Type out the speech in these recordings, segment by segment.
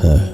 হ্যাঁ।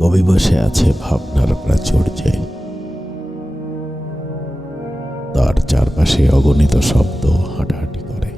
কবি বসে আছে ভাবনার প্রাচুর্যে। তার চারপাশে অগণিত শব্দ হাঁটাহাঁটি করে।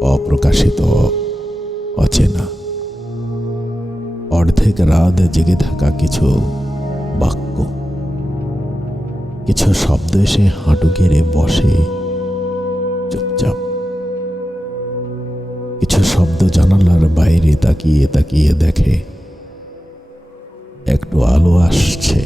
অপ্রকাশিত, অচেনা। অর্ধেক রাত জেগে থাকা কিছু বাক্য। কিছু শব্দ এসে হাঁটু গেড়ে বসে। শব্দ জানালার বাইরে তাকিয়ে তাকিয়ে দেখে একটু আলো আসছে,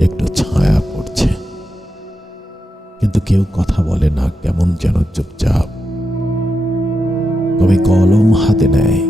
একটু ছায়া পড়ছে। কিন্তু কেউ কথা বলে না, কেমন যেন চুপচাপ। কবি কলম হাতে নেয়।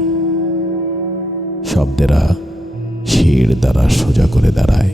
শব্দেরা শির দ্বারা সোজা করে দাঁড়ায়।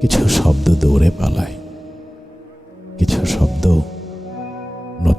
কিছু শব্দ দৌড়ে পালায়।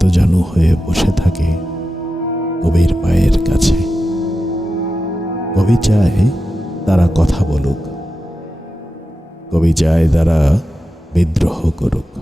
নতজানু হয়ে বসে থাকে কবির পায়ের কাছে। কবি চায় তারা কথা বলুক। কবি চায় তারা বিদ্রোহ করুক।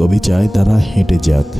কবি চায় তারা হেঁটে যাক।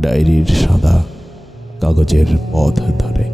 ডায়েরির সাদা কাগজের পথ ধরে।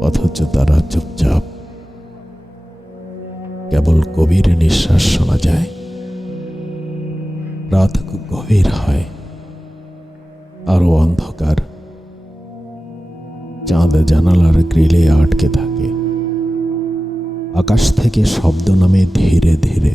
অথচ তারা চুপচাপ। কেবল কবির নিঃশ্বাস শোনা যায়। রাত গভীর হয়। আরও অন্ধকার। চাঁদ জানালার গ্রিলে আটকে থাকে। আকাশ থেকে শব্দ নামে ধীরে ধীরে।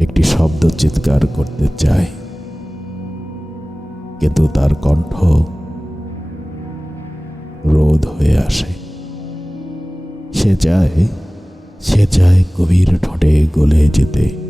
একটি শব্দ চিৎকার করতে চায়। কিন্তু তার কণ্ঠ রোধ হয়ে আসে। সে চায় সে চায় কবির ঠোঁটে গলে যেতে।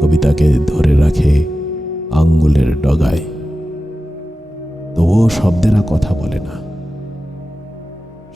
কবিতাকে ধরে রাখে আঙ্গুলের ডগায়। তবুও শব্দেরা কথা বলে না।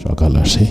সকাল আসে।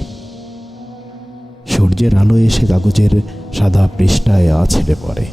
সূর্যের আলো এসে কাগজের সাদা পৃষ্ঠায় আছড়ে পড়ে।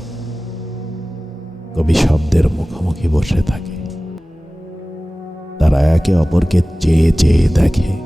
কবি শব্দের মুখোমুখি বসে থাকে। তারা একে অপরকে চেয়ে চেয়ে দেখে।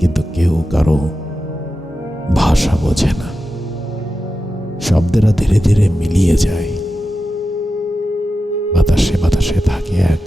কিন্তু কেউ কারও ভাষা বোঝে না। শব্দেরা ধীরে ধীরে মিলিয়ে যায়। বাতাসে বাতাসে থাকে এক